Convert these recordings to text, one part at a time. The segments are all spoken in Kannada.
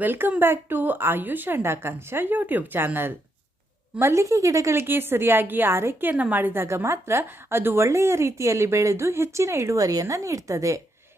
Welcome back to Ayush and Akanksha YouTube channel ಮಲ್ಲಿಗೆ ಗಿಡಗಳಿಗೆ ಸರಿಯಾಗಿ ಆರೈಕೆಯನ್ನು ಮಾಡಿದಾಗ ಮಾತ್ರ ಅದು ಒಳ್ಳೆಯ ರೀತಿಯಲ್ಲಿ ಬೆಳೆದು ಹೆಚ್ಚಿನ ಇಳುವರಿಯನ್ನು ನೀಡ್ತದೆ.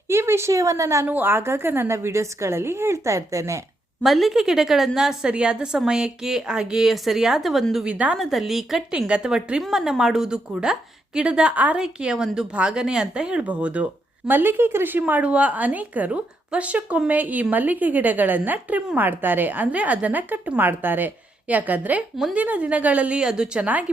ಈ ವಿಷಯವನ್ನು ನಾನು ಆಗಾಗ ನನ್ನ ವಿಡಿಯೋಸ್ಗಳಲ್ಲಿ ಹೇಳ್ತಾ ಇರ್ತೇನೆ. ಮಲ್ಲಿಗೆ ಗಿಡಗಳನ್ನು ಸರಿಯಾದ ಸಮಯಕ್ಕೆ ಹಾಗೆ ಸರಿಯಾದ ಒಂದು ವಿಧಾನದಲ್ಲಿ ಕಟ್ಟಿಂಗ್ ಅಥವಾ ಟ್ರಿಮ್ಮನ್ನು ಮಾಡುವುದು ಕೂಡ ಗಿಡದ ಆರೈಕೆಯ ಒಂದು ಭಾಗನೇ ಅಂತ ಹೇಳಬಹುದು. ಮಲ್ಲಿಗೆ ಕೃಷಿ ಮಾಡುವ ಅನೇಕರು ವರ್ಷಕ್ಕೊಮ್ಮೆ ಈ ಮಲ್ಲಿಗೆ ಗಿಡಗಳನ್ನು ಟ್ರಿಮ್ ಮಾಡ್ತಾರೆ. ಅಂದರೆ ಅದನ್ನು ಕಟ್ ಮಾಡ್ತಾರೆ. ಯಾಕಂದರೆ ಮುಂದಿನ ದಿನಗಳಲ್ಲಿ ಅದು ಚೆನ್ನಾಗಿ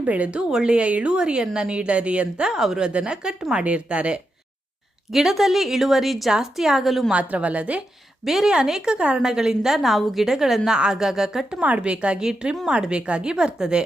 ಬೆಳೆದು ಒಳ್ಳೆಯ ಇಳುವರಿಯನ್ನು ನೀಡಲಿ ಅಂತ ಅವರು ಅದನ್ನು ಕಟ್ ಮಾಡಿರ್ತಾರೆ. ಗಿಡದಲ್ಲಿ ಇಳುವರಿ ಜಾಸ್ತಿ ಆಗಲು ಮಾತ್ರವಲ್ಲದೆ ಬೇರೆ ಅನೇಕ ಕಾರಣಗಳಿಂದ ನಾವು ಗಿಡಗಳನ್ನು ಆಗಾಗ ಕಟ್ ಮಾಡಬೇಕಾಗಿ ಟ್ರಿಮ್ ಮಾಡಬೇಕಾಗಿ ಬರ್ತದೆ.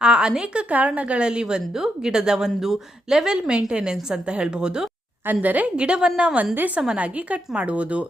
ಆ ಅನೇಕ ಕಾರಣಗಳಲ್ಲಿ ಒಂದು ಗಿಡದ ಒಂದು ಲೆವೆಲ್ ಮೇಂಟೆನೆನ್ಸ್ ಅಂತ ಹೇಳಬಹುದು. ಅಂದರೆ ಗಿಡವನ್ನು ಒಂದೇ ಸಮನಾಗಿ ಕಟ್ ಮಾಡುವುದು.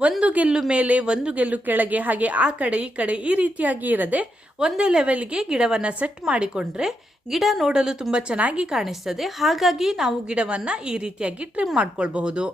ಒಂದು ಗೆಲ್ಲು ಮೇಲೆ ಒಂದು ಗೆಲ್ಲು ಕೆಳಗೆ ಹಾಗೆ ಆ ಕಡೆ ಈ ಕಡೆ ಈ ರೀತಿಯಾಗಿ ಇರದೆ ಒಂದೇ ಲೆವೆಲ್ಗೆ ಗಿಡವನ್ನು ಸೆಟ್ ಮಾಡಿಕೊಂಡ್ರೆ ಗಿಡ ನೋಡಲು ತುಂಬ ಚೆನ್ನಾಗಿ ಕಾಣಿಸ್ತದೆ. ಹಾಗಾಗಿ ನಾವು ಗಿಡವನ್ನು ಈ ರೀತಿಯಾಗಿ ಟ್ರಿಮ್ ಮಾಡ್ಕೊಳ್ಬಹುದು.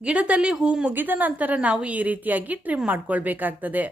ಗಿಡದಲ್ಲಿ ಹೂ ಮುಗಿದ ನಂತರ ನಾವು ಈ ರೀತಿಯಾಗಿ ಟ್ರಿಮ್ ಮಾಡ್ಕೊಳ್ಬೇಕಾಗ್ತದೆ.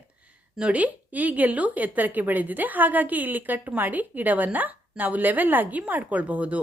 ನೋಡಿ, ಈ ಗೆಲ್ಲು ಎತ್ತರಕ್ಕೆ ಬೆಳೆದಿದೆ. ಹಾಗಾಗಿ ಇಲ್ಲಿ ಕಟ್ ಮಾಡಿ ಗಿಡವನ್ನು ನಾವು ಲೆವೆಲ್ ಆಗಿ ಮಾಡ್ಕೊಳ್ಬಹುದು.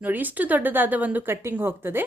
ನೋಡಿ, ಇಷ್ಟು ದೊಡ್ಡದಾದ ಒಂದು ಕಟ್ಟಿಂಗ್ ಹೋಗ್ತದೆ.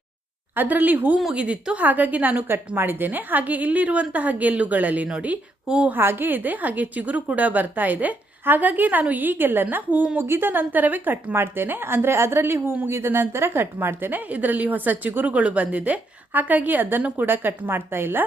ಅದರಲ್ಲಿ ಹೂ ಮುಗಿದಿತ್ತು, ಹಾಗಾಗಿ ನಾನು ಕಟ್ ಮಾಡಿದ್ದೇನೆ. ಹಾಗೆ ಇಲ್ಲಿರುವಂತಹ ಗೆಲ್ಲುಗಳಲ್ಲಿ ನೋಡಿ, ಹೂ ಹಾಗೆ ಇದೆ, ಹಾಗೆ ಚಿಗುರು ಕೂಡ ಬರ್ತಾ ಇದೆ. ಹಾಗಾಗಿ ನಾನು ಈ ಗೆಲ್ಲನ್ನು ಹೂ ಮುಗಿದ ನಂತರವೇ ಕಟ್ ಮಾಡ್ತೇನೆ. ಅಂದರೆ ಅದರಲ್ಲಿ ಹೂ ಮುಗಿದ ನಂತರ ಕಟ್ ಮಾಡ್ತೇನೆ. ಇದರಲ್ಲಿ ಹೊಸ ಚಿಗುರುಗಳು ಬಂದಿದೆ. ಹಾಗಾಗಿ ಅದನ್ನು ಕೂಡ ಕಟ್ ಮಾಡ್ತಾ ಇಲ್ಲ.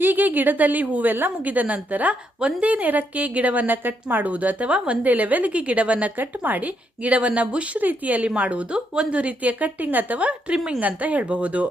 ಹೀಗೆ ಗಿಡದಲ್ಲಿ ಹೂವೆಲ್ಲ ಮುಗಿದ ನಂತರ ಒಂದೇ ನೇರಕ್ಕೆ ಗಿಡವನ್ನು ಕಟ್ ಮಾಡುವುದು ಅಥವಾ ಒಂದೇ ಲೆವೆಲ್ಗೆ ಗಿಡವನ್ನು ಕಟ್ ಮಾಡಿ ಗಿಡವನ್ನು ಬುಷ್ ರೀತಿಯಲ್ಲಿ ಮಾಡುವುದು ಒಂದು ರೀತಿಯ ಕಟ್ಟಿಂಗ್ ಅಥವಾ ಟ್ರಿಮ್ಮಿಂಗ್ ಅಂತ ಹೇಳಬಹುದು.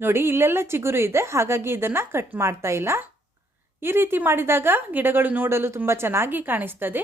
ನೋಡಿ, ಇಲ್ಲೆಲ್ಲ ಚಿಗುರು ಇದೆ, ಹಾಗಾಗಿ ಇದನ್ನು ಕಟ್ ಮಾಡ್ತಾ ಇಲ್ಲ. ಈ ರೀತಿ ಮಾಡಿದಾಗ ಗಿಡಗಳು ನೋಡಲು ತುಂಬ ಚೆನ್ನಾಗಿ ಕಾಣಿಸ್ತದೆ.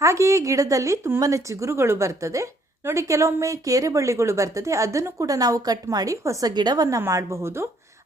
ಹಾಗೆಯೇ ಗಿಡದಲ್ಲಿ ತುಂಬಾ ಚಿಗುರುಗಳು ಬರ್ತದೆ. ನೋಡಿ, ಕೆಲವೊಮ್ಮೆ ಕೇರೆ ಬಳ್ಳಿಗಳು ಬರ್ತದೆ, ಅದನ್ನು ಕೂಡ ನಾವು ಕಟ್ ಮಾಡಿ ಹೊಸ ಗಿಡವನ್ನು ಮಾಡಬಹುದು.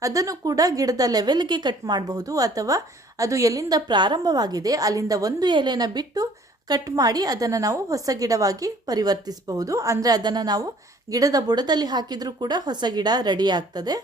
ಅದನ್ನು ಕೂಡ ಗಿಡದ ಲೆವೆಲ್ಗೆ ಕಟ್ ಮಾಡಬಹುದು ಅಥವಾ ಅದು ಎಲ್ಲಿಂದ ಪ್ರಾರಂಭವಾಗಿದೆ, ಅಲ್ಲಿಂದ ಒಂದು ಎಲೆನ ಬಿಟ್ಟು ಕಟ್ ಮಾಡಿ ಅದನ್ನು ನಾವು ಹೊಸ ಗಿಡವಾಗಿ ಪರಿವರ್ತಿಸಬಹುದು. ಅಂದರೆ ಅದನ್ನು ನಾವು ಗಿಡದ ಬುಡದಲ್ಲಿ ಹಾಕಿದರೂ ಕೂಡ ಹೊಸ ಗಿಡ ರೆಡಿ ಆಗ್ತದೆ.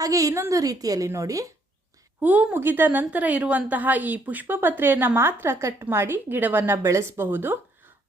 ಹಾಗೆ ಇನ್ನೊಂದು ರೀತಿಯಲ್ಲಿ ನೋಡಿ. ಹೂ ಮುಗಿದ ನಂತರ ಇರುವಂತಹ ಈ ಪುಷ್ಪಪತ್ರೆಯನ್ನು ಮಾತ್ರ ಕಟ್ ಮಾಡಿ ಗಿಡವನ್ನು ಬೆಳೆಸಬಹುದು.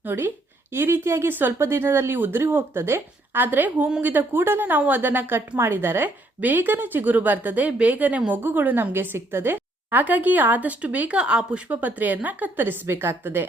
ನೋಡಿ ಈ ರೀತಿಯಾಗಿ ಸ್ವಲ್ಪ ದಿನದಲ್ಲಿ ಉದುರಿ ಹೋಗ್ತದೆ. ಆದರೆ ಹೂ ಮುಗಿದ ಕೂಡಲೇ ನಾವು ಅದನ್ನು ಕಟ್ ಮಾಡಿದರೆ ಬೇಗನೆ ಚಿಗುರು ಬರ್ತದೆ, ಬೇಗನೆ ಮೊಗ್ಗುಗಳು ನಮಗೆ ಸಿಗ್ತದೆ. ಹಾಗಾಗಿ ಆದಷ್ಟು ಬೇಗ ಆ ಪುಷ್ಪಪತ್ರೆಯನ್ನು ಕತ್ತರಿಸಬೇಕಾಗ್ತದೆ.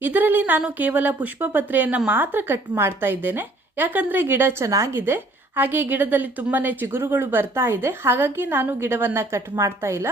ಇದರಲ್ಲಿ ನಾನು ಕೇವಲ ಪುಷ್ಪಪತ್ರೆಯನ್ನು ಮಾತ್ರ ಕಟ್ ಮಾಡ್ತಾ ಇದ್ದೇನೆ. ಯಾಕಂದರೆ ಗಿಡ ಚೆನ್ನಾಗಿದೆ. ಹಾಗೆ ಗಿಡದಲ್ಲಿ ತುಂಬಾನೇ ಚಿಗುರುಗಳು ಬರ್ತಾ ಇದೆ. ಹಾಗಾಗಿ ನಾನು ಗಿಡವನ್ನು ಕಟ್ ಮಾಡ್ತಾ ಇಲ್ಲ.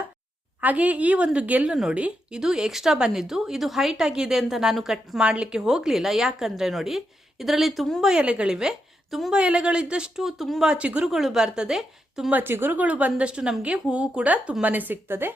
ಹಾಗೆ ಈ ಒಂದು ಗೆಲ್ಲು ನೋಡಿ, ಇದು ಎಕ್ಸ್ಟ್ರಾ ಬಂದಿದ್ದು, ಇದು ಹೈಟ್ ಆಗಿದೆ ಅಂತ ನಾನು ಕಟ್ ಮಾಡಲಿಕ್ಕೆ ಹೋಗಲಿಲ್ಲ. ಯಾಕಂದರೆ ನೋಡಿ, ಇದರಲ್ಲಿ ತುಂಬ ಎಲೆಗಳಿವೆ. ತುಂಬ ಎಲೆಗಳಿದ್ದಷ್ಟು ತುಂಬ ಚಿಗುರುಗಳು ಬರ್ತದೆ. ತುಂಬ ಚಿಗುರುಗಳು ಬಂದಷ್ಟು ನಮಗೆ ಹೂವು ಕೂಡ ತುಂಬಾ ಸಿಗ್ತದೆ.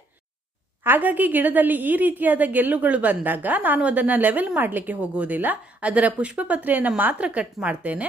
ಹಾಗಾಗಿ ಗಿಡದಲ್ಲಿ ಈ ರೀತಿಯಾದ ಗೆಲ್ಲುಗಳು ಬಂದಾಗ ನಾನು ಅದನ್ನು ಲೆವೆಲ್ ಮಾಡಲಿಕ್ಕೆ ಹೋಗುವುದಿಲ್ಲ. ಅದರ ಪುಷ್ಪಪತ್ರೆಯನ್ನು ಮಾತ್ರ ಕಟ್ ಮಾಡ್ತೇನೆ.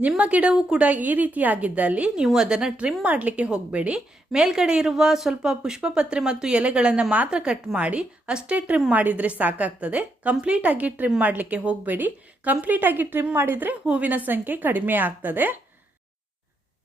ನಿಮ್ಮ ಗಿಡವು ಕೂಡ ಈ ರೀತಿಯಾಗಿದ್ದಲ್ಲಿ ನೀವು ಅದನ್ನು ಟ್ರಿಮ್ ಮಾಡಲಿಕ್ಕೆ ಹೋಗಬೇಡಿ. ಮೇಲ್ಗಡೆ ಇರುವ ಸ್ವಲ್ಪ ಪುಷ್ಪಪತ್ರೆ ಮತ್ತು ಎಲೆಗಳನ್ನು ಮಾತ್ರ ಕಟ್ ಮಾಡಿ ಅಷ್ಟೇ ಟ್ರಿಮ್ ಮಾಡಿದರೆ ಸಾಕಾಗ್ತದೆ. ಕಂಪ್ಲೀಟಾಗಿ ಟ್ರಿಮ್ ಮಾಡಲಿಕ್ಕೆ ಹೋಗಬೇಡಿ. ಕಂಪ್ಲೀಟಾಗಿ ಟ್ರಿಮ್ ಮಾಡಿದರೆ ಹೂವಿನ ಸಂಖ್ಯೆ ಕಡಿಮೆ ಆಗ್ತದೆ.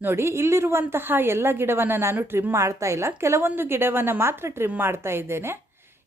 ನೋಡಿ, ಇಲ್ಲಿರುವಂತಹ ಎಲ್ಲ ಗಿಡವನ್ನು ನಾನು ಟ್ರಿಮ್ ಮಾಡ್ತಾ ಇಲ್ಲ. ಕೆಲವೊಂದು ಗಿಡವನ್ನು ಮಾತ್ರ ಟ್ರಿಮ್ ಮಾಡ್ತಾ ಇದ್ದೇನೆ.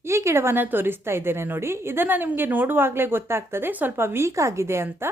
ಈ ಗಿಡವನ್ನು ತೋರಿಸ್ತಾ ಇದ್ದೇನೆ ನೋಡಿ. ಇದನ್ನು ನಿಮಗೆ ನೋಡುವಾಗಲೇ ಗೊತ್ತಾಗ್ತದೆ. ಸ್ವಲ್ಪ ವೀಕ್ ಆಗಿದೆ ಅಂತ.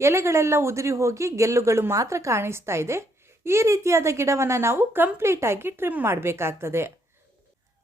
ಎಲೆಗಳೆಲ್ಲ ಉದುರಿ ಹೋಗಿ ಗೆಲ್ಲುಗಳು ಮಾತ್ರ ಕಾಣಿಸ್ತಾ ಇದೆ. ಈ ರೀತಿಯಾದ ಗಿಡವನ್ನು ನಾವು ಕಂಪ್ಲೀಟಾಗಿ ಟ್ರಿಮ್ ಮಾಡಬೇಕಾಗ್ತದೆ.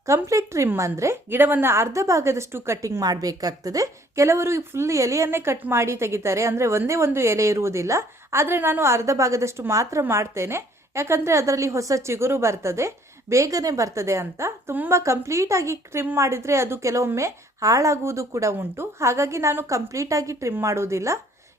ಕಂಪ್ಲೀಟ್ ಟ್ರಿಮ್ ಅಂದರೆ ಗಿಡವನ್ನು ಅರ್ಧ ಭಾಗದಷ್ಟು ಕಟ್ಟಿಂಗ್ ಮಾಡಬೇಕಾಗ್ತದೆ. ಕೆಲವರು ಫುಲ್ ಎಲೆಯನ್ನೇ ಕಟ್ ಮಾಡಿ ತೆಗಿತಾರೆ. ಅಂದರೆ ಒಂದೇ ಒಂದು ಎಲೆ ಇರುವುದಿಲ್ಲ. ಆದರೆ ನಾನು ಅರ್ಧ ಭಾಗದಷ್ಟು ಮಾತ್ರ ಮಾಡ್ತೇನೆ. ಯಾಕಂದರೆ ಅದರಲ್ಲಿ ಹೊಸ ಚಿಗುರು ಬರ್ತದೆ, ಬೇಗನೆ ಬರ್ತದೆ ಅಂತ. ತುಂಬ ಕಂಪ್ಲೀಟಾಗಿ ಟ್ರಿಮ್ ಮಾಡಿದರೆ ಅದು ಕೆಲವೊಮ್ಮೆ ಹಾಳಾಗುವುದು ಕೂಡ ಉಂಟು. ಹಾಗಾಗಿ ನಾನು ಕಂಪ್ಲೀಟಾಗಿ ಟ್ರಿಮ್ ಮಾಡುವುದಿಲ್ಲ.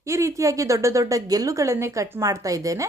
ಈ ರೀತಿಯಾಗಿ ದೊಡ್ಡ ದೊಡ್ಡ ಗೆಲ್ಲುಗಳನ್ನೇ ಕಟ್ ಮಾಡ್ತಾ ಇದ್ದೇನೆ.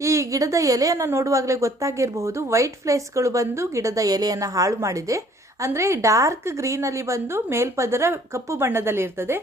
ಈ ಗಿಡದ ಎಲೆಯನ್ನು ನೋಡುವಾಗಲೇ ಗೊತ್ತಾಗಿರಬಹುದು. ವೈಟ್ ಫ್ಲೇಸ್ಗಳು ಬಂದು ಗಿಡದ ಎಲೆಯನ್ನು ಹಾಳು ಮಾಡಿದೆ. ಅಂದರೆ ಡಾರ್ಕ್ ಗ್ರೀನಲ್ಲಿ ಬಂದು ಮೇಲ್ಪದರ ಕಪ್ಪು ಬಣ್ಣದಲ್ಲಿ ಇರ್ತದೆ.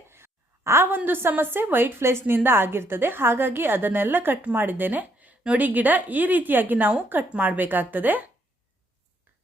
ಆ ಒಂದು ಸಮಸ್ಯೆ ವೈಟ್ ಫ್ಲೇಸ್ನಿಂದ ಆಗಿರ್ತದೆ. ಹಾಗಾಗಿ ಅದನ್ನೆಲ್ಲ ಕಟ್ ಮಾಡಿದ್ದೇನೆ. ನೋಡಿ ಗಿಡ ಈ ರೀತಿಯಾಗಿ ನಾವು ಕಟ್ ಮಾಡಬೇಕಾಗ್ತದೆ.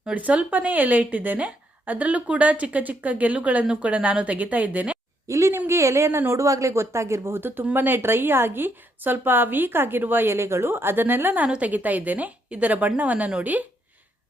ನೋಡಿ, ಸ್ವಲ್ಪನೇ ಎಲೆ ಇಟ್ಟಿದ್ದೇನೆ. ಅದರಲ್ಲೂ ಕೂಡ ಚಿಕ್ಕ ಚಿಕ್ಕ ಗೆಲ್ಲುಗಳನ್ನು ಕೂಡ ನಾನು ತೆಗಿತಾ ಇದ್ದೇನೆ. ಇಲ್ಲಿ ನಿಮಗೆ ಎಲೆಯನ್ನು ನೋಡುವಾಗಲೇ ಗೊತ್ತಾಗಿರಬಹುದು. ತುಂಬಾ ಡ್ರೈ ಆಗಿ ಸ್ವಲ್ಪ ವೀಕ್ ಆಗಿರುವ ಎಲೆಗಳು. ಅದನ್ನೆಲ್ಲ ನಾನು ತೆಗಿತಾ ಇದ್ದೇನೆ. ಇದರ ಬಣ್ಣವನ್ನು ನೋಡಿ.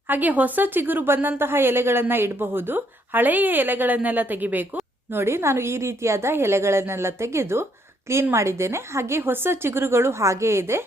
ಹಾಗೆ ಹೊಸ ಚಿಗುರು ಬಂದಂತಹ ಎಲೆಗಳನ್ನು ಇಡಬಹುದು. ಹಳೆಯ ಎಲೆಗಳನ್ನೆಲ್ಲ ತೆಗಿಬೇಕು. ನೋಡಿ, ನಾನು ಈ ರೀತಿಯಾದ ಎಲೆಗಳನ್ನೆಲ್ಲ ತೆಗೆದು ಕ್ಲೀನ್ ಮಾಡಿದ್ದೇನೆ. ಹಾಗೆ ಹೊಸ ಚಿಗುರುಗಳು ಹಾಗೇ ಇದೆ.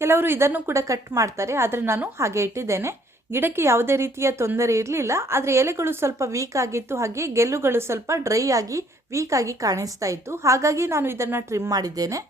ಕೆಲವರು ಇದನ್ನು ಕೂಡ ಕಟ್ ಮಾಡ್ತಾರೆ, ಆದರೆ ನಾನು ಹಾಗೆ ಇಟ್ಟಿದ್ದೇನೆ. ಗಿಡಕ್ಕೆ ಯಾವುದೇ ರೀತಿಯ ತೊಂದರೆ ಇರಲಿಲ್ಲ, ಆದರೆ ಎಲೆಗಳು ಸ್ವಲ್ಪ ವೀಕ್ ಆಗಿತ್ತು, ಹಾಗೆ ಗೆಲ್ಲುಗಳು ಸ್ವಲ್ಪ ಡ್ರೈ ಆಗಿ ವೀಕ್ ಆಗಿ ಕಾಣಿಸ್ತಾ ಇತ್ತು. ಹಾಗಾಗಿ ನಾನು ಇದನ್ನು ಟ್ರಿಮ್ ಮಾಡಿದ್ದೇನೆ.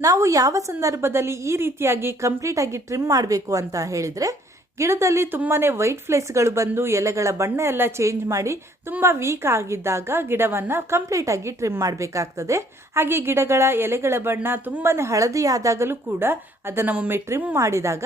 ನಾವು ಯಾವ ಸಂದರ್ಭದಲ್ಲಿ ಈ ರೀತಿಯಾಗಿ ಕಂಪ್ಲೀಟ್ ಆಗಿ ಟ್ರಿಮ್ ಮಾಡಬೇಕು ಅಂತ ಹೇಳಿದರೆ, ಗಿಡದಲ್ಲಿ ತುಂಬಾ ವೈಟ್ ಫ್ಲೇಸ್ಗಳು ಬಂದು ಎಲೆಗಳ ಬಣ್ಣ ಎಲ್ಲ ಚೇಂಜ್ ಮಾಡಿ ತುಂಬ ವೀಕ್ ಆಗಿದ್ದಾಗ ಗಿಡವನ್ನು ಕಂಪ್ಲೀಟ್ ಆಗಿ ಟ್ರಿಮ್ ಮಾಡಬೇಕಾಗ್ತದೆ. ಹಾಗೆ ಗಿಡಗಳ ಎಲೆಗಳ ಬಣ್ಣ ತುಂಬಾ ಹಳದಿಯಾದಾಗಲೂ ಕೂಡ ಅದನ್ನು ಒಮ್ಮೆ ಟ್ರಿಮ್ ಮಾಡಿದಾಗ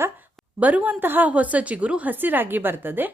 ಬರುವಂತಹ ಹೊಸ ಚಿಗುರು ಹಸಿರಾಗಿ ಬರ್ತದೆ.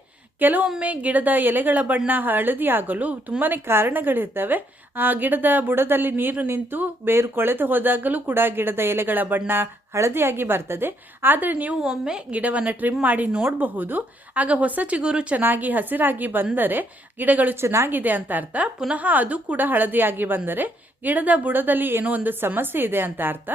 ಕೆಲವೊಮ್ಮೆ ಗಿಡದ ಎಲೆಗಳ ಬಣ್ಣ ಹಳದಿಯಾಗಲು ತುಂಬಾ ಕಾರಣಗಳಿರ್ತವೆ. ಆ ಗಿಡದ ಬುಡದಲ್ಲಿ ನೀರು ನಿಂತು ಬೇರು ಕೊಳೆತು ಹೋದಾಗಲೂ ಕೂಡ ಗಿಡದ ಎಲೆಗಳ ಬಣ್ಣ ಹಳದಿಯಾಗಿ ಬರ್ತದೆ. ಆದರೆ ನೀವು ಒಮ್ಮೆ ಗಿಡವನ್ನು ಟ್ರಿಮ್ ಮಾಡಿ ನೋಡಬಹುದು. ಆಗ ಹೊಸ ಚಿಗುರು ಚೆನ್ನಾಗಿ ಹಸಿರಾಗಿ ಬಂದರೆ ಗಿಡಗಳು ಚೆನ್ನಾಗಿದೆ ಅಂತ ಅರ್ಥ. ಪುನಃ ಅದು ಕೂಡ ಹಳದಿಯಾಗಿ ಬಂದರೆ ಗಿಡದ ಬುಡದಲ್ಲಿ ಏನೋ ಒಂದು ಸಮಸ್ಯೆ ಇದೆ ಅಂತ ಅರ್ಥ.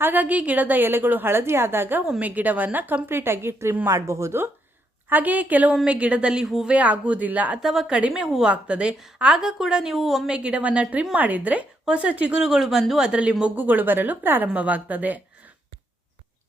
ಹಾಗಾಗಿ ಗಿಡದ ಎಲೆಗಳು ಹಳದಿ ಆದಾಗ ಒಮ್ಮೆ ಗಿಡವನ್ನು ಕಂಪ್ಲೀಟ್ ಆಗಿ ಟ್ರಿಮ್ ಮಾಡಬಹುದು. ಹಾಗೆಯೇ ಕೆಲವೊಮ್ಮೆ ಗಿಡದಲ್ಲಿ ಹೂವೇ ಆಗುವುದಿಲ್ಲ ಅಥವಾ ಕಡಿಮೆ ಹೂವು ಆಗ್ತದೆ. ಆಗ ಕೂಡ ನೀವು ಒಮ್ಮೆ ಗಿಡವನ್ನು ಟ್ರಿಮ್ ಮಾಡಿದರೆ ಹೊಸ ಚಿಗುರುಗಳು ಬಂದು ಅದರಲ್ಲಿ ಮೊಗ್ಗುಗಳು ಬರಲು ಪ್ರಾರಂಭವಾಗ್ತದೆ.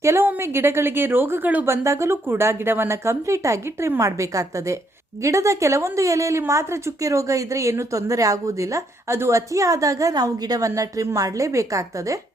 ಕೆಲವೊಮ್ಮೆ ಗಿಡಗಳಿಗೆ ರೋಗಗಳು ಬಂದಾಗಲೂ ಕೂಡ ಗಿಡವನ್ನು ಕಂಪ್ಲೀಟ್ ಆಗಿ ಟ್ರಿಮ್ ಮಾಡಬೇಕಾಗ್ತದೆ. ಗಿಡದ ಕೆಲವೊಂದು ಎಲೆಯಲ್ಲಿ ಮಾತ್ರ ಚುಕ್ಕೆ ರೋಗ ಇದ್ರೆ ಏನು ತೊಂದರೆ ಆಗುವುದಿಲ್ಲ. ಅದು ಅತಿಯಾದಾಗ ನಾವು ಗಿಡವನ್ನು ಟ್ರಿಮ್ ಮಾಡಲೇಬೇಕಾಗ್ತದೆ.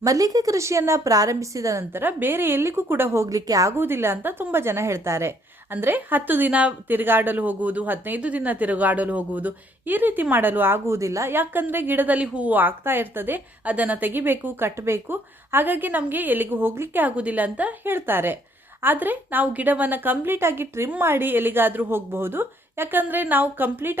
ಮಲ್ಲಿಗೆ ಕೃಷಿಯನ್ನ ಪ್ರಾರಂಭಿಸಿದ ನಂತರ ಬೇರೆ ಎಲ್ಲಿಗೂ ಕೂಡ ಹೋಗ್ಲಿಕ್ಕೆ ಆಗುವುದಿಲ್ಲ ಅಂತ ತುಂಬಾ ಜನ ಹೇಳ್ತಾರೆ. ಅಂದ್ರೆ ಹತ್ತು ದಿನ ತಿರುಗಾಡಲು ಹೋಗುವುದು, ಹದಿನೈದು ದಿನ ತಿರುಗಾಡಲು ಹೋಗುವುದು ಈ ರೀತಿ ಮಾಡಲು ಆಗುವುದಿಲ್ಲ. ಯಾಕಂದ್ರೆ ಗಿಡದಲ್ಲಿ ಹೂವು ಆಗ್ತಾ ಇರ್ತದೆ, ಅದನ್ನ ತೆಗಿಬೇಕು ಕಟ್ಟಬೇಕು ಹಾಗಾಗಿ ನಮಗೆ ಎಲ್ಲಿಗೂ ಹೋಗ್ಲಿಕ್ಕೆ ಆಗುವುದಿಲ್ಲ ಅಂತ ಹೇಳ್ತಾರೆ. ಆದರೆ ನಾವು ಗಿಡವನ್ನು ಕಂಪ್ಲೀಟ್ ಆಗಿ ಟ್ರಿಮ್ ಮಾಡಿ ಎಲ್ಲಿಗಾದರೂ ಹೋಗಬಹುದು. ಯಾಕಂದ್ರೆ ನಾವು ಕಂಪ್ಲೀಟ್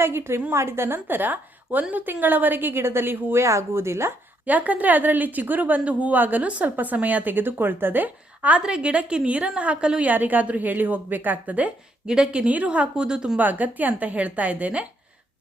ಆಗಿ ಟ್ರಿಮ್ ಮಾಡಿದ ನಂತರ ಒಂದು ತಿಂಗಳವರೆಗೆ ಗಿಡದಲ್ಲಿ ಹೂವೇ ಆಗುವುದಿಲ್ಲ. ಯಾಕಂದ್ರೆ ಅದರಲ್ಲಿ ಚಿಗುರು ಬಂದು ಹೂವಾಗಲು ಸ್ವಲ್ಪ ಸಮಯ ತೆಗೆದುಕೊಳ್ತದೆ. ಆದರೆ ಗಿಡಕ್ಕೆ ನೀರನ್ನು ಹಾಕಲು ಯಾರಿಗಾದರೂ ಹೇಳಿ ಹೋಗಬೇಕಾಗ್ತದೆ. ಗಿಡಕ್ಕೆ ನೀರು ಹಾಕುವುದು ತುಂಬ ಅಗತ್ಯ ಅಂತ ಹೇಳ್ತಾ ಇದ್ದೇನೆ.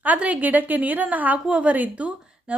ಆದರೆ ಗಿಡಕ್ಕೆ ನೀರನ್ನು ಹಾಕುವವರಿದ್ದು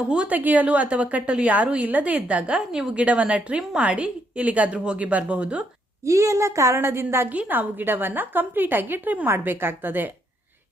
ಹೂ ತೆಗೆಯಲು ಅಥವಾ ಕಟ್ಟಲು ಯಾರೂ ಇಲ್ಲದೇ ಇದ್ದಾಗ ನೀವು ಗಿಡವನ್ನು ಟ್ರಿಮ್ ಮಾಡಿ ಎಲ್ಲಿಗಾದರೂ ಹೋಗಿ ಬರಬಹುದು. ಈ ಎಲ್ಲ ಕಾರಣದಿಂದಾಗಿ ನಾವು ಗಿಡವನ್ನು ಕಂಪ್ಲೀಟಾಗಿ ಟ್ರಿಮ್ ಮಾಡಬೇಕಾಗ್ತದೆ.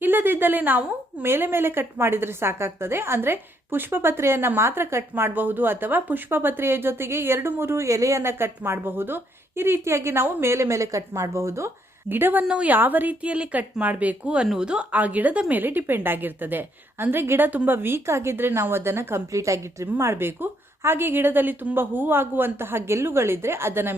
ಇಲ್ಲದಿದ್ದಲ್ಲಿ ನಾವು ಮೇಲೆ ಮೇಲೆ ಕಟ್ ಮಾಡಿದರೆ ಸಾಕಾಗ್ತದೆ. ಅಂದರೆ ಪುಷ್ಪಪತ್ರೆಯನ್ನು ಮಾತ್ರ ಕಟ್ ಮಾಡಬಹುದು ಅಥವಾ ಪುಷ್ಪಪತ್ರೆಯ ಜೊತೆಗೆ ಎರಡು ಮೂರು ಎಲೆಯನ್ನು ಕಟ್ ಮಾಡಬಹುದು. ಈ ರೀತಿಯಾಗಿ ನಾವು ಮೇಲೆ ಮೇಲೆ ಕಟ್ ಮಾಡಬಹುದು. ಗಿಡವನ್ನು ಯಾವ ರೀತಿಯಲ್ಲಿ ಕಟ್ ಮಾಡಬೇಕು ಅನ್ನುವುದು ಆ ಗಿಡದ ಮೇಲೆ ಡಿಪೆಂಡ್ ಆಗಿರ್ತದೆ. ಅಂದರೆ ಗಿಡ ತುಂಬ ವೀಕ್ ಆಗಿದ್ರೆ ನಾವು ಅದನ್ನು ಕಂಪ್ಲೀಟ್ ಆಗಿ ಟ್ರಿಮ್ ಮಾಡಬೇಕು. ಹಾಗೆ ಗಿಡದಲ್ಲಿ ತುಂಬ ಹೂವಾಗುವಂತಹ ಗೆಲ್ಲುಗಳಿದ್ರೆ ಅದನ್ನು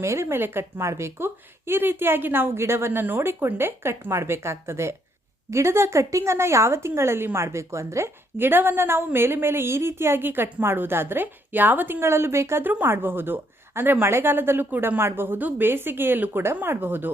ಮೇಲೆ ಮೇಲೆ ಕಟ್ ಮಾಡಬೇಕು. ಈ ರೀತಿಯಾಗಿ ನಾವು ಗಿಡವನ್ನು ನೋಡಿಕೊಂಡೇ ಕಟ್ ಮಾಡಬೇಕಾಗ್ತದೆ. ಗಿಡದ ಕಟ್ಟಿಂಗನ್ನು ಯಾವ ತಿಂಗಳಲ್ಲಿ ಮಾಡಬೇಕು ಅಂದ್ರೆ ಗಿಡವನ್ನ ನಾವು ಮೇಲೆ ಮೇಲೆ ಈ ರೀತಿಯಾಗಿ ಕಟ್ ಮಾಡುವುದಾದರೆ ಯಾವ ತಿಂಗಳಲ್ಲೂ ಬೇಕಾದರೂ ಮಾಡಬಹುದು. ಅಂದ್ರೆ ಮಳೆಗಾಲದಲ್ಲೂ ಕೂಡ ಮಾಡಬಹುದು, ಬೇಸಿಗೆಯಲ್ಲೂ ಕೂಡ ಮಾಡಬಹುದು.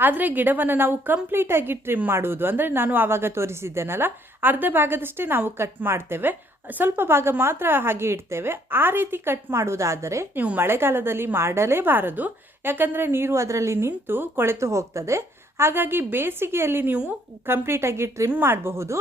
ಆದರೆ ಗಿಡವನ್ನು ನಾವು ಕಂಪ್ಲೀಟ್ ಆಗಿ ಟ್ರಿಮ್ ಮಾಡುವುದು, ಅಂದರೆ ನಾನು ಆವಾಗ ತೋರಿಸಿದ್ದೇನಲ್ಲ, ಅರ್ಧ ಭಾಗದಷ್ಟೇ ನಾವು ಕಟ್ ಮಾಡ್ತೇವೆ. ಸ್ವಲ್ಪ ಭಾಗ ಮಾತ್ರ ಹಾಗೆ ಇಡ್ತೇವೆ. ಆ ರೀತಿ ಕಟ್ ಮಾಡುವುದಾದರೆ ನೀವು ಮಳೆಗಾಲದಲ್ಲಿ ಮಾಡಲೇಬಾರದು. ಯಾಕಂದರೆ ನೀರು ಅದರಲ್ಲಿ ನಿಂತು ಕೊಳೆತು ಹೋಗ್ತದೆ. ಹಾಗಾಗಿ ಬೇಸಿಗೆಯಲ್ಲಿ ನೀವು ಕಂಪ್ಲೀಟ್ ಆಗಿ ಟ್ರಿಮ್ ಮಾಡಬಹುದು.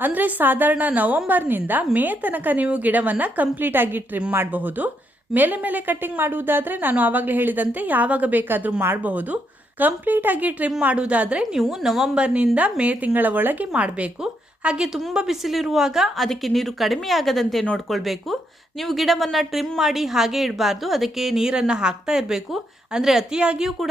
ಅಂದರೆ ಸಾಧಾರಣ ನವಂಬರ್ನಿಂದ ಮೇ ತನಕ ನೀವು ಗಿಡವನ್ನು ಕಂಪ್ಲೀಟ್ ಆಗಿ ಟ್ರಿಮ್ ಮಾಡಬಹುದು. ಮೇಲೆ ಮೇಲೆ ಕಟ್ಟಿಂಗ್ ಮಾಡುವುದಾದರೆ ನಾನು ಆವಾಗಲೇ ಹೇಳಿದಂತೆ ಯಾವಾಗ ಬೇಕಾದರೂ ಮಾಡಬಹುದು. ಕಂಪ್ಲೀಟ್ ಆಗಿ ಟ್ರಿಮ್ ಮಾಡುವುದಾದರೆ ನೀವು ನವಂಬರ್ನಿಂದ ಮೇ ತಿಂಗಳ ಒಳಗೆ ಮಾಡಬೇಕು. ಹಾಗೆ ತುಂಬ ಬಿಸಿಲಿರುವಾಗ ಅದಕ್ಕೆ ನೀರು ಕಡಿಮೆ ಆಗದಂತೆ ನೋಡ್ಕೊಳ್ಬೇಕು. ನೀವು ಗಿಡವನ್ನು ಟ್ರಿಮ್ ಮಾಡಿ ಹಾಗೆ ಇಡಬಾರ್ದು. ಅದಕ್ಕೆ ನೀರನ್ನು ಹಾಕ್ತಾ ಇರಬೇಕು. ಅಂದರೆ ಅತಿಯಾಗಿಯೂ ಕೂಡ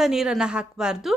ನೀರನ್ನು ಹಾಕಬಾರ್ದು.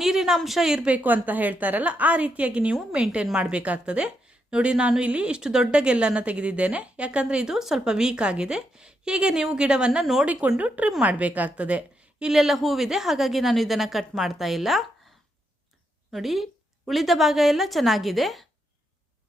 ನೀರಿನ ಅಂಶ ಇರಬೇಕು ಅಂತ ಹೇಳ್ತಾರಲ್ಲ, ಆ ರೀತಿಯಾಗಿ ನೀವು ಮೇಂಟೈನ್ ಮಾಡಬೇಕಾಗ್ತದೆ. ನೋಡಿ, ನಾನು ಇಲ್ಲಿ ಇಷ್ಟು ದೊಡ್ಡ ಗೆಲ್ಲನ್ನು ತೆಗೆದಿದ್ದೇನೆ. ಯಾಕಂದರೆ ಇದು ಸ್ವಲ್ಪ ವೀಕ್ ಆಗಿದೆ. ಹೀಗೆ ನೀವು ಗಿಡವನ್ನು ನೋಡಿಕೊಂಡು ಟ್ರಿಮ್ ಮಾಡಬೇಕಾಗ್ತದೆ. ಇಲ್ಲೆಲ್ಲ ಹೂವಿದೆ, ಹಾಗಾಗಿ ನಾನು ಇದನ್ನು ಕಟ್ ಮಾಡ್ತಾ ಇಲ್ಲ. ನೋಡಿ, ಉಳಿದ ಭಾಗ ಎಲ್ಲ ಚೆನ್ನಾಗಿದೆ.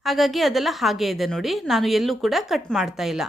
ಹಾಗಾಗಿ ಅದೆಲ್ಲ ಹಾಗೆ ಇದೆ ನೋಡಿ. ನಾನು ಎಲ್ಲೂ ಕೂಡ ಕಟ್ ಮಾಡ್ತಾ ಇಲ್ಲ.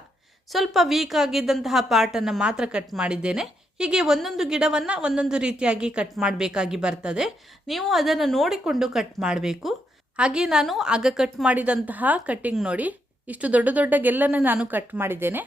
ಸ್ವಲ್ಪ ವೀಕ್ ಆಗಿದ್ದಂತಹ ಪಾರ್ಟನ್ನು ಮಾತ್ರ ಕಟ್ ಮಾಡಿದ್ದೇನೆ. ಹೀಗೆ ಒಂದೊಂದು ಗಿಡವನ್ನು ಒಂದೊಂದು ರೀತಿಯಾಗಿ ಕಟ್ ಮಾಡಬೇಕಾಗಿ ಬರ್ತದೆ. ನೀವು ಅದನ್ನು ನೋಡಿಕೊಂಡು ಕಟ್ ಮಾಡಬೇಕು. ಹಾಗೆ ನಾನು ಆಗ ಕಟ್ ಮಾಡಿದಂತಹ ಕಟ್ಟಿಂಗ್ ನೋಡಿ, ಇಷ್ಟು ದೊಡ್ಡ ದೊಡ್ಡ ಗೆಲ್ಲನ್ನು ನಾನು ಕಟ್ ಮಾಡಿದ್ದೇನೆ.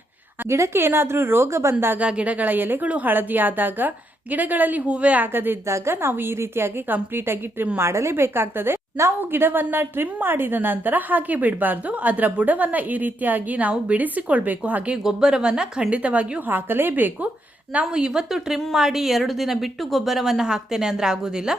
ಗಿಡಕ್ಕೆ ಏನಾದರೂ ರೋಗ ಬಂದಾಗ, ಗಿಡಗಳ ಎಲೆಗಳು ಹಳದಿಯಾದಾಗ, ಗಿಡಗಳಲ್ಲಿ ಹೂವೇ ಆಗದಿದ್ದಾಗ ನಾವು ಈ ರೀತಿಯಾಗಿ ಕಂಪ್ಲೀಟ್ ಆಗಿ ಟ್ರಿಮ್ ಮಾಡಲೇಬೇಕಾಗ್ತದೆ. ನಾವು ಗಿಡವನ್ನ ಟ್ರಿಮ್ ಮಾಡಿದ ನಂತರ ಹಾಗೆ ಬಿಡಬಾರ್ದು. ಅದರ ಬುಡವನ್ನ ಈ ರೀತಿಯಾಗಿ ನಾವು ಬಿಡಿಸಿಕೊಳ್ಬೇಕು. ಹಾಗೆ ಗೊಬ್ಬರವನ್ನ ಖಂಡಿತವಾಗಿಯೂ ಹಾಕಲೇಬೇಕು. ನಾವು ಇವತ್ತು ಟ್ರಿಮ್ ಮಾಡಿ ಎರಡು ದಿನ ಬಿಟ್ಟು ಗೊಬ್ಬರವನ್ನು ಹಾಕ್ತೇನೆ ಅಂದರೆ ಆಗೋದಿಲ್ಲ.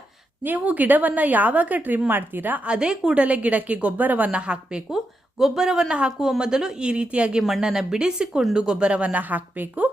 ನೀವು ಗಿಡವನ್ನು ಯಾವಾಗ ಟ್ರಿಮ್ ಮಾಡ್ತೀರಾ, ಅದೇ ಕೂಡಲೇ ಗಿಡಕ್ಕೆ ಗೊಬ್ಬರವನ್ನು ಹಾಕಬೇಕು. ಗೊಬ್ಬರವನ್ನು ಹಾಕುವ ಮೊದಲು ಈ ರೀತಿಯಾಗಿ ಮಣ್ಣನ್ನು ಬಿಡಿಸಿಕೊಂಡು ಗೊಬ್ಬರವನ್ನು ಹಾಕಬೇಕು.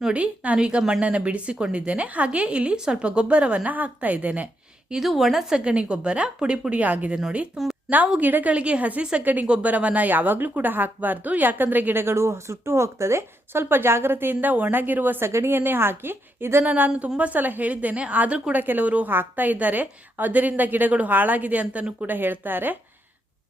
ನೋಡಿ, ನಾನು ಈಗ ಮಣ್ಣನ್ನು ಬಿಡಿಸಿಕೊಂಡಿದ್ದೇನೆ. ಹಾಗೆ ಇಲ್ಲಿ ಸ್ವಲ್ಪ ಗೊಬ್ಬರವನ್ನು ಹಾಕ್ತಾ ಇದ್ದೇನೆ. ಇದು ಒಣ ಸಗಣಿ ಗೊಬ್ಬರ, ಪುಡಿ ಪುಡಿ ಆಗಿದೆ ನೋಡಿ. ತುಂಬ ನಾವು ಗಿಡಗಳಿಗೆ ಹಸಿ ಸಗಣಿ ಗೊಬ್ಬರವನ್ನು ಯಾವಾಗಲೂ ಕೂಡ ಹಾಕಬಾರ್ದು. ಯಾಕಂದರೆ ಗಿಡಗಳು ಸುಟ್ಟು ಹೋಗ್ತದೆ. ಸ್ವಲ್ಪ ಜಾಗ್ರತೆಯಿಂದ ಒಣಗಿರುವ ಸಗಣಿಯನ್ನೇ ಹಾಕಿ ಇದನ್ನು ನಾನು ತುಂಬ ಸಲ ಹೇಳಿದ್ದೇನೆ. ಆದರೂ ಕೂಡ ಕೆಲವರು ಹಾಕ್ತಾ ಇದ್ದಾರೆ. ಅದರಿಂದ ಗಿಡಗಳು ಹಾಳಾಗಿದೆ ಅಂತಲೂ ಕೂಡ ಹೇಳ್ತಾರೆ.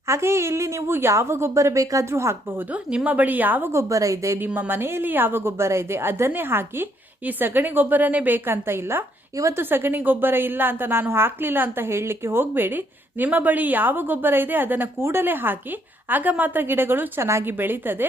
ಹಾಗೆ ಇಲ್ಲಿ ನೀವು ಯಾವ ಗೊಬ್ಬರ ಬೇಕಾದರೂ ಹಾಕಬಹುದು. ನಿಮ್ಮ ಬಳಿ ಯಾವ ಗೊಬ್ಬರ ಇದೆ? ನಿಮ್ಮ ಮನೆಯಲ್ಲಿ ಯಾವ ಗೊಬ್ಬರ ಇದೆ? ಅದನ್ನೇ ಹಾಕಿ ಈ ಸಗಣಿ ಗೊಬ್ಬರನೇ ಬೇಕಂತ ಇಲ್ಲ. ಇವತ್ತು ಸಗಣಿ ಗೊಬ್ಬರ ಇಲ್ಲ ಅಂತ ನಾನು ಹಾಕಲಿಲ್ಲ ಅಂತ ಹೇಳಲಿಕ್ಕೆ ಹೋಗಬೇಡಿ. ನಿಮ್ಮ ಬಳಿ ಯಾವ ಗೊಬ್ಬರ ಇದೆ ಅದನ್ನು ಕೂಡಲೇ ಹಾಕಿ, ಆಗ ಮಾತ್ರ ಗಿಡಗಳು ಚೆನ್ನಾಗಿ ಬೆಳೀತದೆ.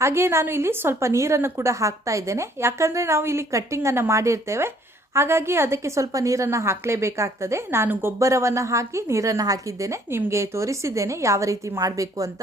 ಹಾಗೆ ನಾನು ಇಲ್ಲಿ ಸ್ವಲ್ಪ ನೀರನ್ನು ಕೂಡ ಹಾಕ್ತಾ ಇದ್ದೇನೆ. ಯಾಕಂದರೆ ನಾವು ಇಲ್ಲಿ ಕಟ್ಟಿಂಗನ್ನು ಮಾಡಿರ್ತೇವೆ. ಹಾಗಾಗಿ ಅದಕ್ಕೆ ಸ್ವಲ್ಪ ನೀರನ್ನು ಹಾಕಲೇಬೇಕಾಗ್ತದೆ. ನಾನು ಗೊಬ್ಬರವನ್ನು ಹಾಕಿ, ನೀರನ್ನು ಹಾಕಿದ್ದೇನೆ. ನಿಮಗೆ ತೋರಿಸಿದ್ದೇನೆ ಯಾವ ರೀತಿ ಮಾಡಬೇಕು ಅಂತ.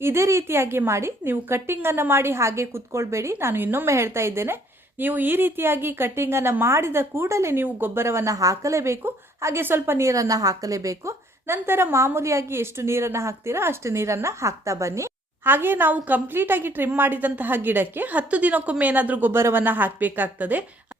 ಇದೇ ರೀತಿಯಾಗಿ ಮಾಡಿ, ನೀವು ಕಟ್ಟಿಂಗನ್ನು ಮಾಡಿ ಹಾಗೆ ಕೂತ್ಕೊಳ್ಬೇಡಿ. ನಾನು ಇನ್ನೊಮ್ಮೆ ಹೇಳ್ತಾ ಇದ್ದೇನೆ. ನೀವು ಈ ರೀತಿಯಾಗಿ ಕಟ್ಟಿಂಗನ್ನು ಮಾಡಿದ ಕೂಡಲೇ ನೀವು ಗೊಬ್ಬರವನ್ನು ಹಾಕಲೇಬೇಕು. ಹಾಗೆ ಸ್ವಲ್ಪ ನೀರನ್ನು ಹಾಕಲೇಬೇಕು. ನಂತರ ಮಾಮೂಲಿಯಾಗಿ ಎಷ್ಟು ನೀರನ್ನು ಹಾಕ್ತೀರಾ ಅಷ್ಟು ನೀರನ್ನು ಹಾಕ್ತಾ ಬನ್ನಿ. ಹಾಗೆ ನಾವು ಕಂಪ್ಲೀಟ್ ಆಗಿ ಟ್ರಿಮ್ ಮಾಡಿದಂತಹ ಗಿಡಕ್ಕೆ ಹತ್ತು ದಿನಕ್ಕೊಮ್ಮೆ ಏನಾದರೂ ಗೊಬ್ಬರವನ್ನು ಹಾಕಬೇಕಾಗ್ತದೆ.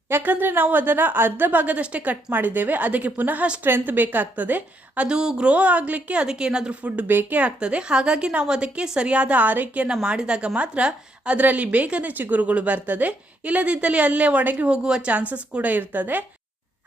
ಯಾಕಂದರೆ ನಾವು ಅದನ್ನು ಅರ್ಧ ಭಾಗದಷ್ಟೇ ಕಟ್ ಮಾಡಿದ್ದೇವೆ. ಅದಕ್ಕೆ ಪುನಃ ಸ್ಟ್ರೆಂತ್ ಬೇಕಾಗ್ತದೆ. ಅದು ಗ್ರೋ ಆಗಲಿಕ್ಕೆ ಅದಕ್ಕೆ ಏನಾದರೂ ಫುಡ್ ಬೇಕೇ ಆಗ್ತದೆ. ಹಾಗಾಗಿ ನಾವು ಅದಕ್ಕೆ ಸರಿಯಾದ ಆರೈಕೆಯನ್ನು ಮಾಡಿದಾಗ ಮಾತ್ರ ಅದರಲ್ಲಿ ಬೇಗನೆ ಚಿಗುರುಗಳು ಬರ್ತದೆ. ಇಲ್ಲದಿದ್ದಲ್ಲಿ ಅಲ್ಲೇ ಒಣಗಿ ಹೋಗುವ ಚಾನ್ಸಸ್ ಕೂಡ ಇರ್ತದೆ.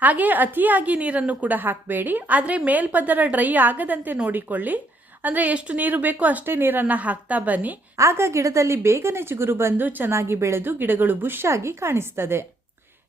ಹಾಗೆ ಅತಿಯಾಗಿ ನೀರನ್ನು ಕೂಡ ಹಾಕಬೇಡಿ. ಆದರೆ ಮೇಲ್ಪದರ ಡ್ರೈ ಆಗದಂತೆ ನೋಡಿಕೊಳ್ಳಿ. ಅಂದರೆ ಎಷ್ಟು ನೀರು ಬೇಕೋ ಅಷ್ಟೇ ನೀರನ್ನು ಹಾಕ್ತಾ ಬನ್ನಿ. ಆಗ ಗಿಡದಲ್ಲಿ ಬೇಗನೆ ಚಿಗುರು ಬಂದು ಚೆನ್ನಾಗಿ ಬೆಳೆದು ಗಿಡಗಳು ಬುಷ್ ಆಗಿ ಕಾಣಿಸ್ತದೆ.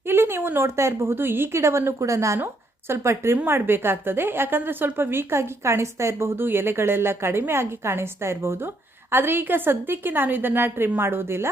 ಇಲ್ಲಿ ನೀವು ನೋಡ್ತಾ ಇರಬಹುದು, ಈ ಗಿಡವನ್ನು ಕೂಡ ನಾನು ಸ್ವಲ್ಪ ಟ್ರಿಮ್ ಮಾಡಬೇಕಾಗ್ತದೆ. ಯಾಕಂದರೆ ಸ್ವಲ್ಪ ವೀಕ್ ಆಗಿ ಕಾಣಿಸ್ತಾ ಇರಬಹುದು, ಎಲೆಗಳೆಲ್ಲ ಕಡಿಮೆ ಆಗಿ ಕಾಣಿಸ್ತಾ ಇರಬಹುದು. ಆದರೆ ಈಗ ಸದ್ಯಕ್ಕೆ ನಾನು ಇದನ್ನು ಟ್ರಿಮ್ ಮಾಡುವುದಿಲ್ಲ.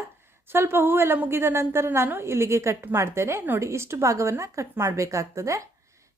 ಸ್ವಲ್ಪ ಹೂವೆಲ್ಲ ಮುಗಿದ ನಂತರ ನಾನು ಇಲ್ಲಿಗೆ ಕಟ್ ಮಾಡ್ತೇನೆ. ನೋಡಿ, ಇಷ್ಟು ಭಾಗವನ್ನು ಕಟ್ ಮಾಡಬೇಕಾಗ್ತದೆ.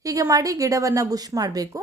ಹೀಗೆ ಮಾಡಿ ಗಿಡವನ್ನು ಬುಷ್ ಮಾಡಬೇಕು.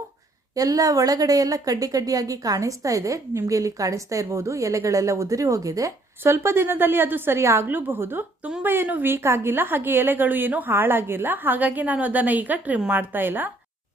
ಎಲ್ಲ ಒಳಗಡೆ ಎಲ್ಲ ಕಡ್ಡಿ ಕಡ್ಡಿಯಾಗಿ ಕಾಣಿಸ್ತಾ ಇದೆ. ನಿಮಗೆ ಇಲ್ಲಿ ಕಾಣಿಸ್ತಾ ಇರಬಹುದು, ಎಲೆಗಳೆಲ್ಲ ಉದುರಿ ಹೋಗಿದೆ. ಸ್ವಲ್ಪ ದಿನದಲ್ಲಿ ಅದು ಸರಿ ಆಗಲೂಬಹುದು. ತುಂಬ ಏನು ವೀಕ್ ಆಗಿಲ್ಲ, ಹಾಗೆ ಎಲೆಗಳು ಏನು ಹಾಳಾಗಿಲ್ಲ. ಹಾಗಾಗಿ ನಾನು ಅದನ್ನು ಈಗ ಟ್ರಿಮ್ ಮಾಡ್ತಾ ಇಲ್ಲ.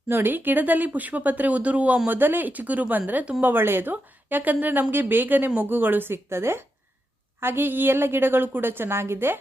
ನೋಡಿ, ಗಿಡದಲ್ಲಿ ಪುಷ್ಪಪತ್ರೆ ಉದುರುವ ಮೊದಲೇ ಚಿಗುರು ಬಂದರೆ ತುಂಬ ಒಳ್ಳೆಯದು. ಯಾಕಂದರೆ ನಮಗೆ ಬೇಗನೆ ಮೊಗ್ಗುಗಳು ಸಿಗ್ತದೆ. ಹಾಗೆ ಈ ಎಲ್ಲ ಗಿಡಗಳು ಕೂಡ ಚೆನ್ನಾಗಿದೆ.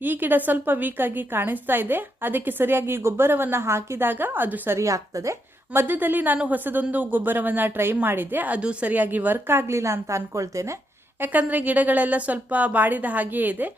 ಈ ಗಿಡ ಸ್ವಲ್ಪ ವೀಕಾಗಿ ಕಾಣಿಸ್ತಾ ಇದೆ. ಅದಕ್ಕೆ ಸರಿಯಾಗಿ ಗೊಬ್ಬರವನ್ನು ಹಾಕಿದಾಗ ಅದು ಸರಿಯಾಗ್ತದೆ ಮಧ್ಯದಲ್ಲಿ ನಾನು ಹೊಸದೊಂದು ಗೊಬ್ಬರವನ್ನು ಟ್ರೈ ಮಾಡಿದೆ ಅದು ಸರಿಯಾಗಿ ವರ್ಕ್ ಆಗಲಿಲ್ಲ ಅಂತ ಅಂದ್ಕೊಳ್ತೇನೆ ಯಾಕಂದರೆ ಗಿಡಗಳೆಲ್ಲ ಸ್ವಲ್ಪ ಬಾಡಿದ ಹಾಗೆಯೇ ಇದೆ.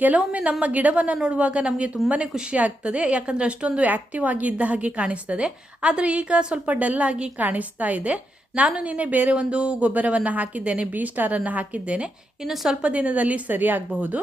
ಕೆಲವೊಮ್ಮೆ ನಮ್ಮ ಗಿಡವನ್ನು ನೋಡುವಾಗ ನಮಗೆ ತುಂಬಾ ಖುಷಿ ಆಗ್ತದೆ. ಯಾಕಂದರೆ ಅಷ್ಟೊಂದು ಆ್ಯಕ್ಟಿವ್ ಆಗಿ ಇದ್ದ ಹಾಗೆ ಕಾಣಿಸ್ತದೆ. ಆದರೆ ಈಗ ಸ್ವಲ್ಪ ಡಲ್ ಆಗಿ ಕಾಣಿಸ್ತಾ ಇದೆ. ನಾನು ನಿನ್ನೆ ಬೇರೆ ಒಂದು ಗೊಬ್ಬರವನ್ನು ಹಾಕಿದ್ದೇನೆ ಬಿ ಸ್ಟಾರನ್ನು ಹಾಕಿದ್ದೇನೆ. ಇನ್ನು ಸ್ವಲ್ಪ ದಿನದಲ್ಲಿ ಸರಿಯಾಗಬಹುದು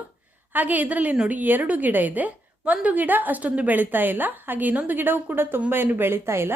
ಹಾಗೆ ಇದರಲ್ಲಿ ನೋಡಿ, ಎರಡು ಗಿಡ ಇದೆ. ಒಂದು ಗಿಡ ಅಷ್ಟೊಂದು ಬೆಳೀತಾ ಇಲ್ಲ. ಹಾಗೆ ಇನ್ನೊಂದು ಗಿಡವೂ ಕೂಡ ತುಂಬ ಏನು ಬೆಳೀತಾ ಇಲ್ಲ.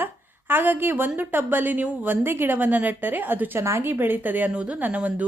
ಹಾಗಾಗಿ ಒಂದು ಟಬ್ಬಲ್ಲಿ ನೀವು ಒಂದೇ ಗಿಡವನ್ನು ನೆಟ್ಟರೆ ಅದು ಚೆನ್ನಾಗಿ ಬೆಳೀತದೆ ಅನ್ನೋದು ನನ್ನ ಒಂದು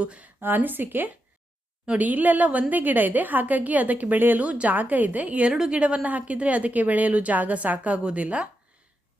ಅನಿಸಿಕೆ. ನೋಡಿ, ಇಲ್ಲೆಲ್ಲ ಒಂದೇ ಗಿಡ ಇದೆ, ಹಾಗಾಗಿ ಅದಕ್ಕೆ ಬೆಳೆಯಲು ಜಾಗ ಇದೆ. ಎರಡು ಗಿಡವನ್ನು ಹಾಕಿದರೆ ಅದಕ್ಕೆ ಬೆಳೆಯಲು ಜಾಗ ಸಾಕಾಗೋದಿಲ್ಲ.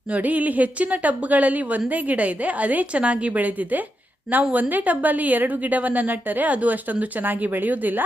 ನೋಡಿ, ಇಲ್ಲಿ ಹೆಚ್ಚಿನ ಟಬ್ಗಳಲ್ಲಿ ಒಂದೇ ಗಿಡ ಇದೆ, ಅದೇ ಚೆನ್ನಾಗಿ ಬೆಳೆದಿದೆ. ನಾವು ಒಂದೇ ಟಬ್ಬಲ್ಲಿ ಎರಡು ಗಿಡವನ್ನು ನಟ್ಟರೆ ಅದು ಅಷ್ಟೊಂದು ಚೆನ್ನಾಗಿ ಬೆಳೆಯುವುದಿಲ್ಲ.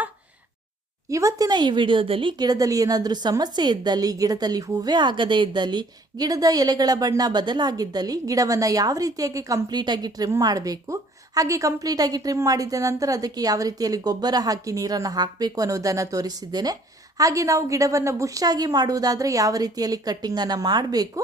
ಇವತ್ತಿನ ಈ ವಿಡಿಯೋದಲ್ಲಿ ಗಿಡದಲ್ಲಿ ಏನಾದರೂ ಸಮಸ್ಯೆ ಇದ್ದಲ್ಲಿ, ಗಿಡದಲ್ಲಿ ಹೂವೇ ಆಗದೇ ಇದ್ದಲ್ಲಿ, ಗಿಡದ ಎಲೆಗಳ ಬಣ್ಣ ಬದಲಾಗಿದ್ದಲ್ಲಿ ಗಿಡವನ್ನು ಯಾವ ರೀತಿಯಾಗಿ ಕಂಪ್ಲೀಟಾಗಿ ಟ್ರಿಮ್ ಮಾಡಬೇಕು, ಹಾಗೆ ಕಂಪ್ಲೀಟಾಗಿ ಟ್ರಿಮ್ ಮಾಡಿದ ನಂತರ ಅದಕ್ಕೆ ಯಾವ ರೀತಿಯಲ್ಲಿ ಗೊಬ್ಬರ ಹಾಕಿ ನೀರನ್ನು ಹಾಕಬೇಕು ಅನ್ನೋದನ್ನು ತೋರಿಸಿದ್ದೇನೆ. ಹಾಗೆ ನಾವು ಗಿಡವನ್ನು ಆಗಿ ಮಾಡುವುದಾದರೆ ಯಾವ ರೀತಿಯಲ್ಲಿ ಕಟ್ಟಿಂಗನ್ನು ಮಾಡಬೇಕು,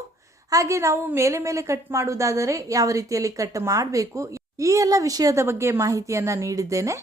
ಹಾಗೆ ನಾವು ಮೇಲೆ ಮೇಲೆ ಕಟ್ ಮಾಡುವುದಾದರೆ ಯಾವ ರೀತಿಯಲ್ಲಿ ಕಟ್ ಮಾಡಬೇಕು, ಈ ಎಲ್ಲ ವಿಷಯದ ಬಗ್ಗೆ ಮಾಹಿತಿಯನ್ನು ನೀಡಿದ್ದೇನೆ.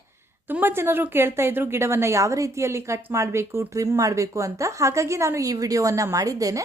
ತುಂಬ ಜನರು ಕೇಳ್ತಾ ಇದ್ರು, ಗಿಡವನ್ನು ಯಾವ ರೀತಿಯಲ್ಲಿ ಕಟ್ ಮಾಡಬೇಕು ಟ್ರಿಮ್ ಮಾಡಬೇಕು ಅಂತ. ಹಾಗಾಗಿ ನಾನು ಈ ವಿಡಿಯೋವನ್ನು ಮಾಡಿದ್ದೇನೆ.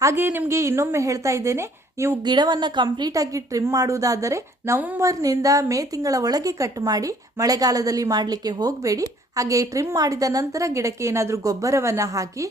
ಹಾಗೆ ನಿಮಗೆ ಇನ್ನೊಮ್ಮೆ ಹೇಳ್ತಾ ಇದ್ದೇನೆ, ನೀವು ಗಿಡವನ್ನು ಕಂಪ್ಲೀಟಾಗಿ ಟ್ರಿಮ್ ಮಾಡುವುದಾದರೆ ನವಂಬರ್ನಿಂದ ಮೇ ತಿಂಗಳ ಒಳಗೆ ಕಟ್ ಮಾಡಿ, ಮಳೆಗಾಲದಲ್ಲಿ ಮಾಡಲಿಕ್ಕೆ ಹೋಗಬೇಡಿ. ಹಾಗೆ ಟ್ರಿಮ್ ಮಾಡಿದ ನಂತರ ಗಿಡಕ್ಕೆ ಏನಾದರೂ ಗೊಬ್ಬರವನ್ನು ಹಾಕಿ.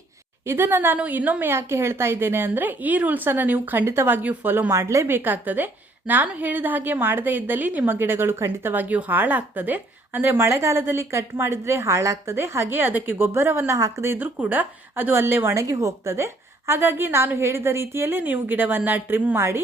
ಇದನ್ನು ನಾನು ಇನ್ನೊಮ್ಮೆ ಯಾಕೆ ಹೇಳ್ತಾ ಇದ್ದೇನೆ ಅಂದರೆ, ಈ ರೂಲ್ಸನ್ನು ನೀವು ಖಂಡಿತವಾಗಿಯೂ ಫಾಲೋ ಮಾಡಲೇಬೇಕಾಗ್ತದೆ. ನಾನು ಹೇಳಿದ ಹಾಗೆ ಮಾಡದೇ ಇದ್ದಲ್ಲಿ ನಿಮ್ಮ ಗಿಡಗಳು ಖಂಡಿತವಾಗಿಯೂ ಹಾಳಾಗ್ತದೆ. ಅಂದರೆ ಮಳೆಗಾಲದಲ್ಲಿ ಕಟ್ ಮಾಡಿದರೆ ಹಾಳಾಗ್ತದೆ. ಹಾಗೆ ಅದಕ್ಕೆ ಗೊಬ್ಬರವನ್ನು ಹಾಕದೇ ಇದ್ದರೂ ಕೂಡ ಅದು ಅಲ್ಲೇ ಒಣಗಿ ಹೋಗ್ತದೆ. ಹಾಗಾಗಿ ನಾನು ಹೇಳಿದ ರೀತಿಯಲ್ಲೇ ನೀವು ಗಿಡವನ್ನು ಟ್ರಿಮ್ ಮಾಡಿ.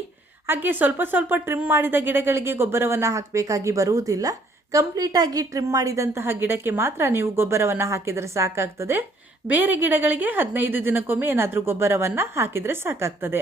ಹಾಗೆ ಸ್ವಲ್ಪ ಸ್ವಲ್ಪ ಟ್ರಿಮ್ ಮಾಡಿದ ಗಿಡಗಳಿಗೆ ಗೊಬ್ಬರವನ್ನು ಹಾಕಬೇಕಾಗಿ ಬರುವುದಿಲ್ಲ. ಕಂಪ್ಲೀಟಾಗಿ ಟ್ರಿಮ್ ಮಾಡಿದಂತಹ ಗಿಡಕ್ಕೆ ಮಾತ್ರ ನೀವು ಗೊಬ್ಬರವನ್ನು ಹಾಕಿದರೆ ಸಾಕಾಗ್ತದೆ. ಬೇರೆ ಗಿಡಗಳಿಗೆ ಹದಿನೈದು ದಿನಕ್ಕೊಮ್ಮೆ ಏನಾದರೂ ಗೊಬ್ಬರವನ್ನು ಹಾಕಿದರೆ ಸಾಕಾಗ್ತದೆ.